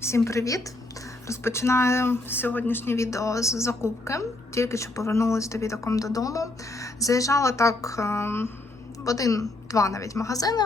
Всім привіт! Розпочинаю сьогоднішнє відео з закупки. Тільки що повернулася до відоком додому. Заїжджала так е, в один-два навіть магазини.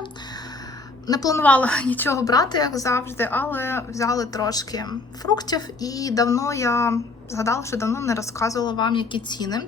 Не планувала нічого брати, як завжди, але взяли трошки фруктів. І давно я згадала, що давно не розказувала вам, які ціни.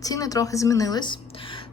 Ціни трохи змінились.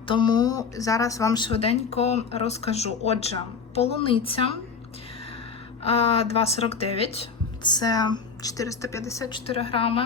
Тому зараз вам швиденько розкажу. Отже, полуниця 2,49 це 454 грами.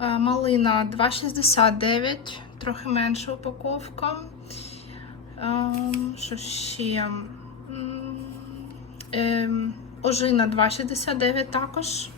Малина 2,69, трохи менша упаковка. Що ще? Ем, Ожина 2,69 також.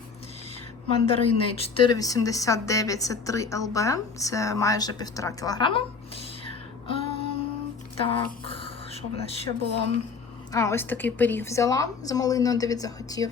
Мандарини 4,89 це 3 ЛБ, це майже 1,5 кілограма. Ем, Так, що в нас ще було? А, ось такий пиріг взяла з малиною, Давід захотів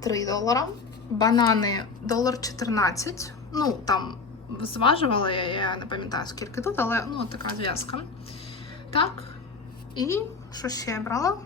3 долара. Банани долар 14. Ну, там зважувала я, я не пам'ятаю скільки тут, але ну, така зв'язка. Так. І що ще я брала?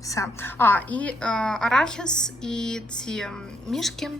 Все. А, і е, арахіс, і ці мішки.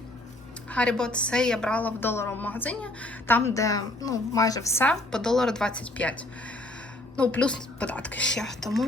Харібо, це я брала в доларовому магазині, там, де ну, майже все по долару 25. Ну, плюс податки ще. Тому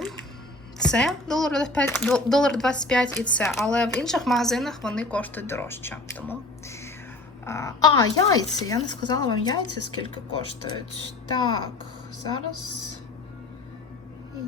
це долар 25, долар 25 і це. Але в інших магазинах вони коштують дорожче. Тому. А, яйця. Я не сказала вам яйця, скільки коштують. Так, зараз.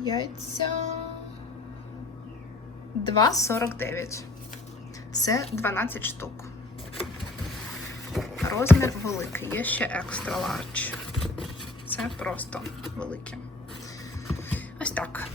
Яйця. 2,49. Це 12 штук. Розмір великий. Є ще екстра ларч. Це просто велике. Ось так.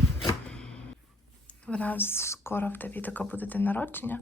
Нас скоро в Давідика буде день народження,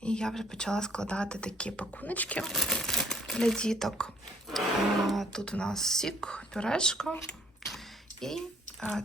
і я вже почала складати такі пакуночки для діток. Тут у нас сік, пюрешка і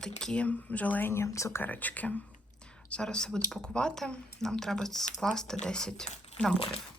такі желейні цукерочки. Зараз все буду пакувати. Нам треба скласти 10 наборів.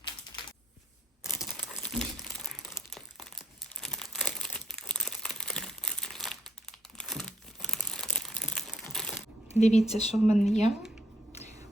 Дивіться, що в мене є.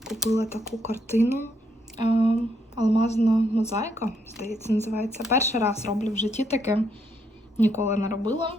Купила таку картину. Е, алмазна мозаїка, здається, називається. Перший раз роблю в житті таке. Ніколи не робила.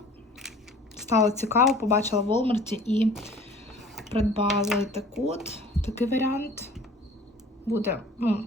Стало цікаво, побачила в Волмарті і придбали таку от, такий варіант. Буде, ну,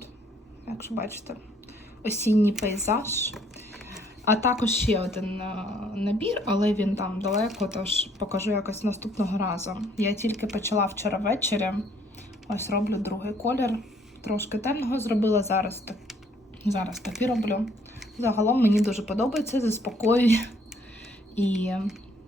якщо бачите, осінній пейзаж. А також ще один е, набір, але він там далеко, тож покажу якось наступного разу. Я тільки почала вчора ввечері. Ось роблю другий колір. Трошки темного зробила зараз. Зараз такий роблю. Загалом мені дуже подобається, заспокоює. І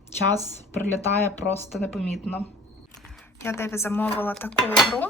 час прилітає просто непомітно. Я Деві замовила таку гру.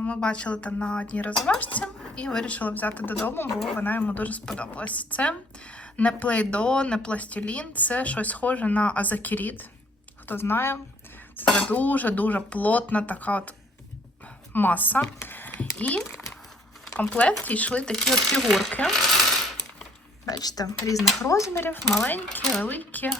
Ми бачили там на одній розважці і вирішила взяти додому, бо вона йому дуже сподобалась. Це не плейдо, не пластилін, це щось схоже на азакіріт. Хто знає, це дуже-дуже плотна така от маса. І в комплекті йшли такі от фігурки. Бачите, різних розмірів, маленькі, великі.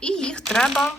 І їх треба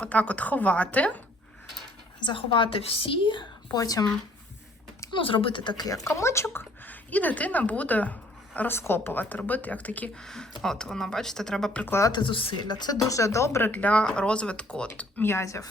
отак от ховати, заховати всі, потім ну, зробити такий як комочок, і дитина буде розкопувати, робити як такі. От воно, бачите, треба прикладати зусилля. Це дуже добре для розвитку от, м'язів.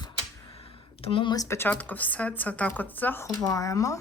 Тому ми спочатку все це так от заховаємо.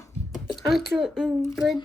Б-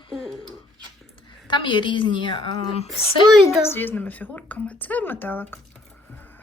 Там є різні е, сети з різними фігурками. Це метелик.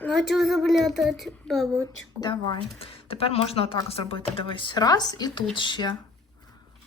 хочу заплетать бабочку. Давай. Тепер можна отак зробити. Дивись. Раз, і тут ще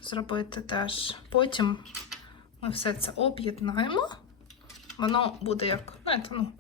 зробити теж. Потім ми все це об'єднаємо. Воно буде як, знаєте, ну,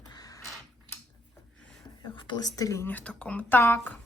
як в пластиліні в такому. Так.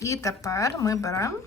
І тепер ми беремо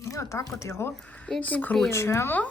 і отак от його скручуємо.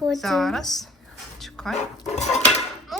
Зараз. Чекай. Ну,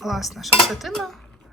власне, щоб дитина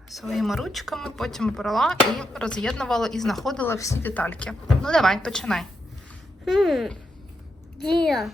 своїми ручками потім брала і роз'єднувала і знаходила всі детальки. Ну, давай, починай. Где?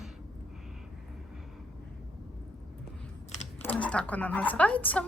Ось так вона називається.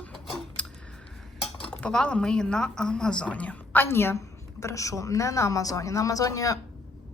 Купували ми її на Амазоні. А ні, брешу, не на Амазоні. На Амазоні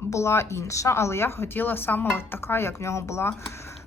була інша, але я хотіла саме от така, як в нього була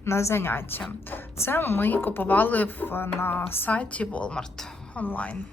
на заняття. Це ми купували в, на сайті Walmart онлайн.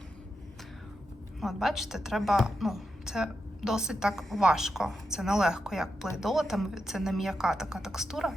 От бачите, треба, ну, це досить так важко. Це не легко, як плейдо, там це не м'яка така текстура.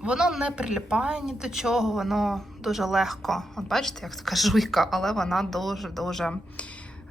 Воно не приліпає ні до чого, воно дуже легко. От бачите, як така жуйка, але вона дуже-дуже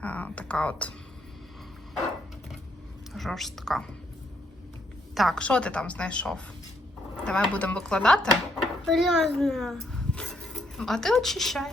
а, така от жорстка. Так, що ти там знайшов? Давай будемо викладати, Грязно. а ти очищай.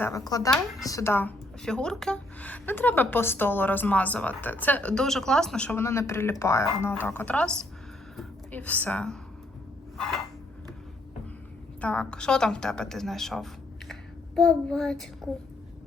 Все, викладай сюди фігурки. Не треба по столу розмазувати. Це дуже класно, що воно не приліпає. Воно отак от раз і все. Так, що там в тебе ти знайшов? Бабачку.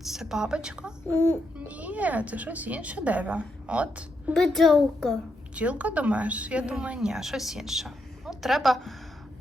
Це бабочка? Ні, це щось інше Дева. От. Бджолка. Бджілка думаєш? Я думаю, ні, щось інше. Ну, треба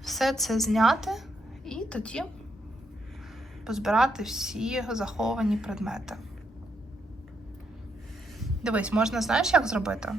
все це зняти і тоді позбирати всі заховані предмети. Дивись, можна, знаєш, як зробити?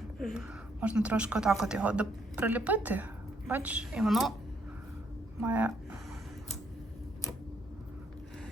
Можна трошки отак от його приліпити, бачиш, і воно має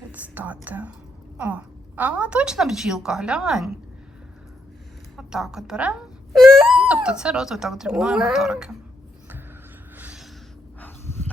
відстати. О, а, точно бджілка, глянь. Отак от беремо. Тобто це розвиток дрібної моторики.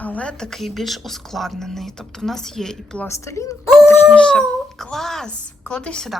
Але такий більш ускладнений. Тобто в нас є і пластилін, точніше. Клас! Клади сюди.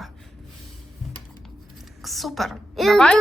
Супер. Давай.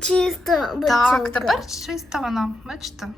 чиста. Так, тепер чиста вона, бачите?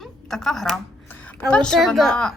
Ну, така гра. По-перше, вона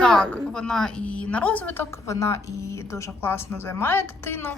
так, вона і на розвиток, вона і дуже класно займає дитину.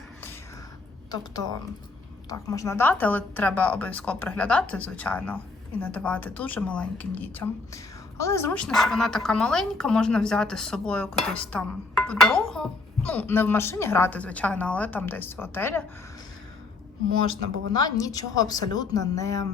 Тобто, так можна дати, але треба обов'язково приглядати, звичайно, і не давати дуже маленьким дітям. Але зручно, що вона така маленька, можна взяти з собою кудись там в дорогу. Ну, не в машині грати, звичайно, але там десь в готелі можна, бо вона нічого абсолютно не,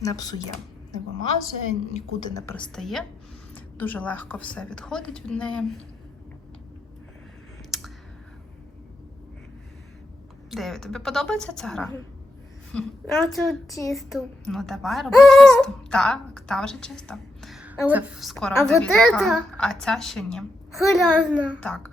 не псує, не вимазує, нікуди не пристає. Дуже легко все відходить від неї. Девід, тобі подобається ця гра? А тут чисто. Ну давай, роби чисто. Так, та вже чисто. А Це от скоро а в вот это? а ця ще ні. грязно. Так.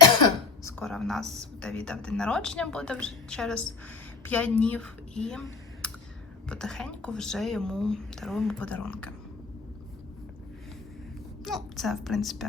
Скоро в нас у Давіда в день народження буде вже через 5 днів, і потихеньку вже йому даруємо подарунки. Ну, це, в принципі,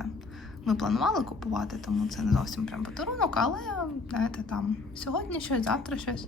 ми планували купувати, тому це не зовсім прям подарунок, але, знаєте, там сьогодні щось, завтра щось.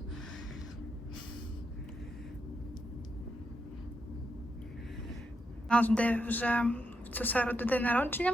У нас буде вже в цю середу день народження.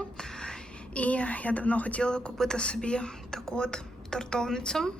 І я давно хотіла купити собі таку от тортовницю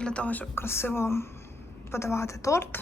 для того, щоб красиво подавати торт.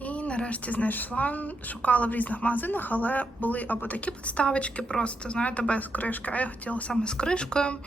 І нарешті знайшла, шукала в різних магазинах, але були або такі підставочки, просто, знаєте, без кришки, а я хотіла саме з кришкою.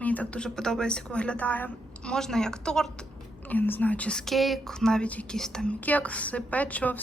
Мені так дуже подобається, як виглядає. Можна як торт, я не знаю, чизкейк, навіть якісь там кекси, печиво,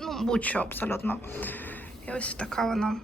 ну будь-що абсолютно. І ось така вона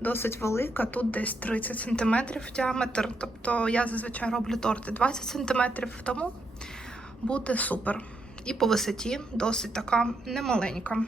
досить велика, тут десь 30 см діаметр. Тобто я зазвичай роблю торти 20 см, тому буде супер. І по висоті досить така немаленька.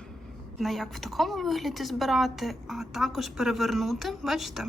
На як в такому вигляді збирати, а також перевернути, бачите?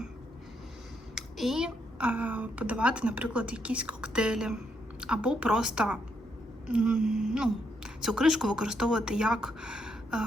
І е, подавати, наприклад, якісь коктейлі, або просто ну, цю кришку використовувати як, е,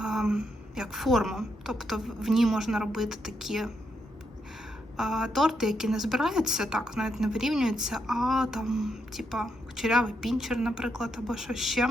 як форму. Тобто в- ній можна робити такі е, торти, які не збираються, так, навіть не вирівнюються, а там, типа, кучерявий пінчер, наприклад, або що ще,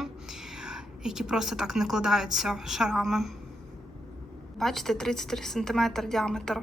які просто так не кладаються шарами. Бачите, 33 см діаметр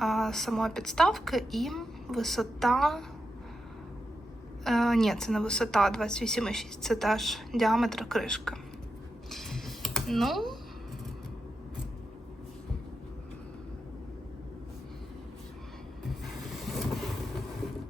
е, самої підставки і висота. Е, ні, це не висота 28,6, це теж діаметр кришки. Ну.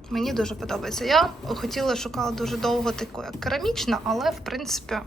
Мені дуже подобається. Я хотіла шукала дуже довго таку як керамічну, але в принципі,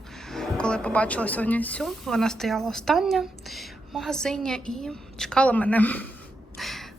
коли побачила сьогодні цю, вона стояла остання в магазині і чекала мене.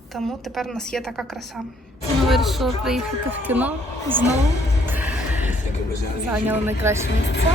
Тому тепер у нас є така краса. Ми вирішили приїхати в кіно знову. Зайняли найкращі місця,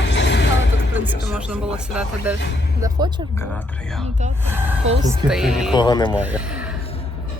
але тут, в принципі, можна було сідати де, де хочеш. Ну так, пустий. Нікого немає.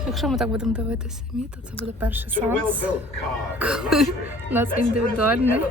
Якщо ми так будемо дивитися самі, то це буде перший сеанс. У нас індивідуальний.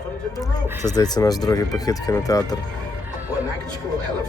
Це здається наш другий похід в кінотеатр.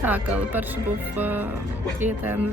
Так, але перший був е, в ІТН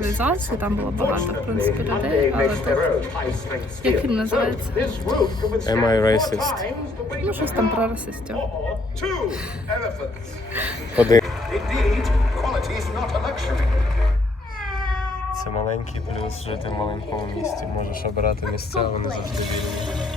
там було багато, в принципі, людей, але тут як фільм називається? Am I racist? Ну, щось там про расистів. Один. Це маленький плюс жити в маленькому місті. Можеш обирати місця, вони завжди вільні.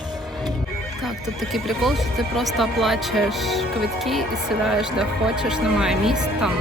Так, тут такий прикол, що ти просто оплачуєш квитки і сідаєш де хочеш, немає місць, там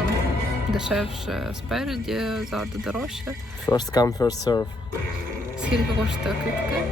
дешевше спереді, ззаду дорожче. First come, first serve. Скільки коштує квитки?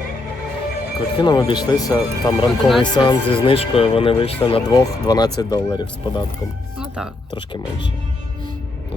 Квитки нам обійшлися, там ранковий 11. сеанс зі знижкою, вони вийшли на двох 12 доларів з податком. Ну так, Трошки менше.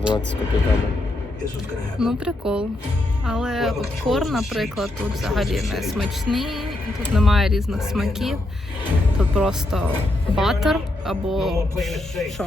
12 копійками. ну прикол. Але попкорн, наприклад, тут взагалі не смачний, тут немає різних смаків. Тут просто батер або що?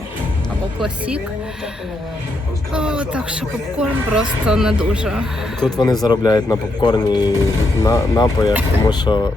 Або класік. О, так що попкорн просто не дуже. Тут вони заробляють на попкорні на напоях, тому що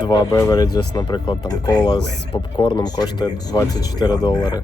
два бевереджес, наприклад, там кола з попкорном коштує 24 долари,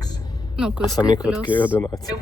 Ну, а квитки самі плюс. квитки 11.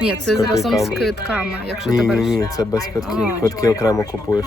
Ні, це З разом з квитками, якщо Ні, ти ні, ні, це без квитків. Квитки окремо купуєш.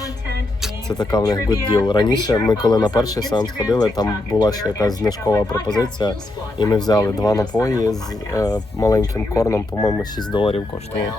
Це така в них good deal. Раніше ми, коли на перший сеанс ходили, там була ще якась знижкова пропозиція, і ми взяли два напої з е, маленьким корном, по-моєму, 6 доларів коштувало.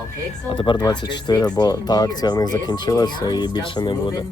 А тепер 24, бо та акція в них закінчилася і більше не буде.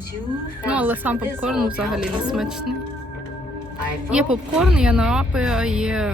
Ну, але сам попкорн взагалі не смачний. Є попкорн, є напої, є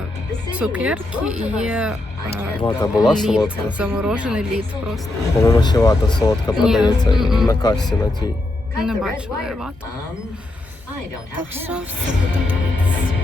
цукерки і є е, Вата була лід, солодка? заморожений лід просто. По-моєму, ще вата солодка продається мгм. на касі на тій. Не бачила я вату. Um, I don't have Так що все буде дивитися.